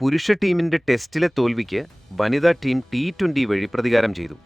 പുരുഷ ടീമിന്റെ ടെസ്റ്റിലെ തോൽവിക്ക് വനിതാ ടീം ടി ട്വന്റി വഴി പ്രതികാരം ചെയ്തു.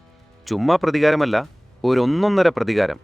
ചുമ്മാ പ്രതികാരമല്ല ഒരൊന്നൊന്നര പ്രതികാരം.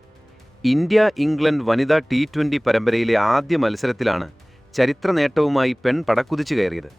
ഇന്ത്യ ഇംഗ്ലണ്ട് വനിതാ ടി ട്വന്റി പരമ്പരയിലെ ആദ്യ മത്സരത്തിലാണ് ചരിത്ര നേട്ടവുമായി പെൺ പടക്കുതിച്ചു കയറിയത്.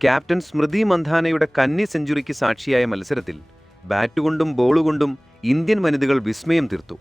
ക്യാപ്റ്റൻ സ്മൃതി മന്ധാനയുടെ കന്നി സെഞ്ചുറിക്ക് സാക്ഷിയായ മത്സരത്തിൽ ബാറ്റുകൊണ്ടും ബോളുകൊണ്ടും ഇന്ത്യൻ വനിതകൾ വിസ്മയം തീർത്തു.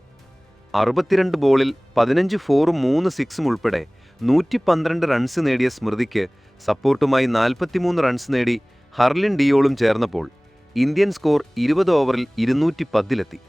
അറുപത്തിരണ്ട് ബോളിൽ പതിനഞ്ച് ഫോറും മൂന്ന് സിക്സും ഉൾപ്പെടെ നൂറ്റി പന്ത്രണ്ട് റൺസ് നേടിയ സ്മൃതിക്ക് സപ്പോർട്ടുമായി നാൽപ്പത്തിമൂന്ന് റൺസ് നേടി ഹർലിൻ ഡിയോളും ചേർന്നപ്പോൾ ഇന്ത്യൻ സ്കോർ ഇരുപത് ഓവറിൽ ഇരുന്നൂറ്റി പത്തിലെത്തി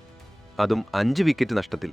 അതും അഞ്ച് വിക്കറ്റ് നഷ്ടത്തിൽ.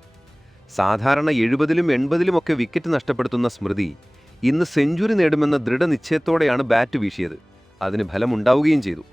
സാധാരണ എഴുപതിലും എൺപതിലുമൊക്കെ വിക്കറ്റ് നഷ്ടപ്പെടുത്തുന്ന സ്മൃതി ഇന്ന് സെഞ്ചുറി നേടുമെന്ന ദൃഢനിശ്ചയത്തോടെയാണ് ബാറ്റ് വീശിയത്. അതിന് ഫലമുണ്ടാവുകയും ചെയ്തു.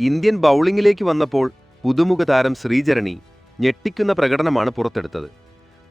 ഇന്ത്യൻ ബൗളിംഗിലേക്ക് വന്നപ്പോൾ പുതുമുഖ താരം ശ്രീചരണി ഞെട്ടിക്കുന്ന പ്രകടനമാണ് പുറത്തെടുത്തത്.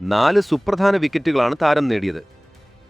നാല് സുപ്രധാന വിക്കറ്റുകളാണ് താരം നേടിയത്.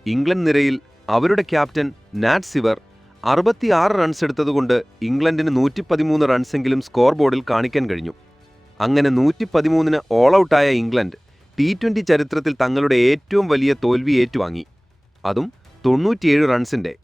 ഇംഗ്ലണ്ട് നിരയിൽ അവരുടെ ക്യാപ്റ്റൻ നാറ്റ് സിവർ അറുപത്തിയാറ് റൺസ് എടുത്തതുകൊണ്ട് ഇംഗ്ലണ്ടിന് നൂറ്റി പതിമൂന്ന് റൺസെങ്കിലും സ്കോർ ബോർഡിൽ കാണിക്കാൻ കഴിഞ്ഞു. അങ്ങനെ നൂറ്റി പതിമൂന്നിന് ഓൾ ഔട്ടായ ഇംഗ്ലണ്ട് ടി ട്വന്റി ചരിത്രത്തിൽ തങ്ങളുടെ ഏറ്റവും വലിയ തോൽവി ഏറ്റുവാങ്ങി. അതും തൊണ്ണൂറ്റിയേഴ് റൺസിന്റെ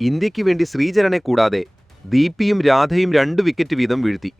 ഇന്ത്യയ്ക്ക് വേണ്ടി ശ്രീചരനെ കൂടാതെ ദീപിയും രാധയും രണ്ട് വിക്കറ്റ് വീതം വീഴ്ത്തി.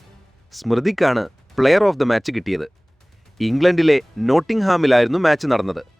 സ്മൃതിക്കാണ് പ്ലെയർ ഓഫ് ദ മാച്ച് കിട്ടിയത്. ഇംഗ്ലണ്ടിലെ നോട്ടിംഗ്ഹാമിലായിരുന്നു മാച്ച് നടന്നത്.